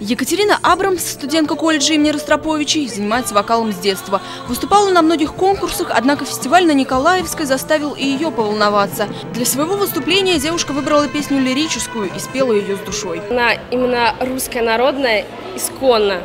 Екатерина Абрамс, студентка колледжа имени Ростроповичей, занимается вокалом с детства. Выступала на многих конкурсах, однако фестиваль на Николаевской заставил и ее поволноваться. Для своего выступления девушка выбрала песню лирическую и спела ее с душой. Она именно русская народная, исконно.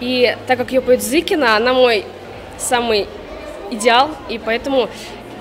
И так как ее поет Зыкина, она мой самый идеал, и поэтому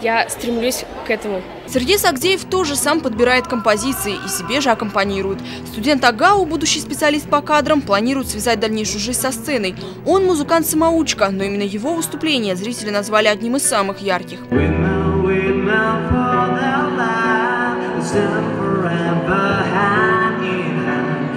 я стремлюсь к этому. Сергей Сагдеев тоже сам подбирает композиции и себе же аккомпанирует. Студент АГАУ, будущий специалист по кадрам, планирует связать дальнейшую жизнь со сценой. Он музыкант-самоучка, но именно его выступление зрители назвали одним из самых ярких. Windmill, windmill for their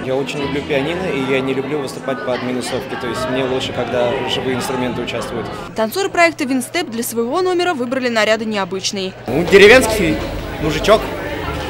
Я очень люблю пианино, и я не люблю выступать под минусовки. То есть мне лучше, когда живые инструменты участвуют. Танцоры проекта «Винстеп» для своего номера выбрали наряды необычные. Ну, деревенский мужичок,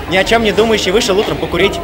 ни о чем не думающий, вышел утром покурить.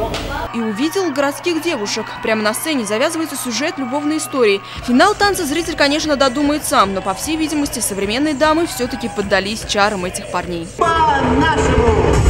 И увидел городских девушек. Прямо на сцене завязывается сюжет любовной истории. Финал танца зритель, конечно, додумает сам, но, по всей видимости, современные дамы все-таки поддались чарам этих парней. По-нашему!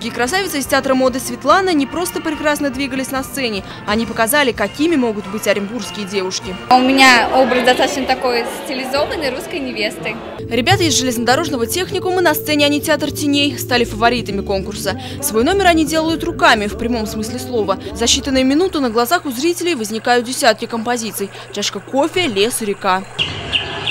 Русские красавицы из театра моды Светлана не просто прекрасно двигались на сцене, они показали, какими могут быть оренбургские девушки. У меня образ достаточно такой стилизованной русской невесты. Ребята из железнодорожного техникума на сцене «Они театр теней» стали фаворитами конкурса. Свой номер они делают руками, в прямом смысле слова. За считанные минуты на глазах у зрителей возникают десятки композиций. Чашка кофе, лес, река.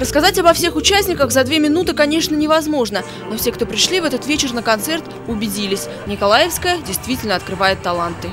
Рассказать обо всех участниках за две минуты, конечно, невозможно. Но все, кто пришли в этот вечер на концерт, убедились. Николаевская действительно открывает таланты.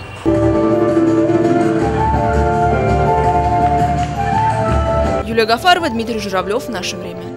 Юлия Гафарова, Дмитрий Журавлев. Наше время.